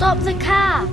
Stop the car!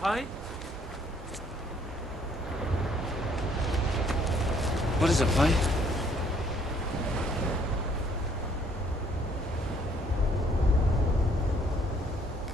Hi? What is it, Pai?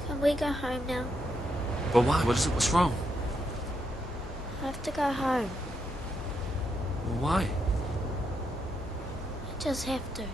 Can we go home now? But why? What is it? What's wrong? I have to go home. Why? I just have to.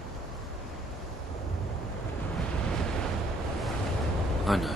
I know.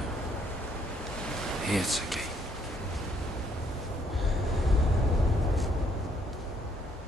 Here, okay.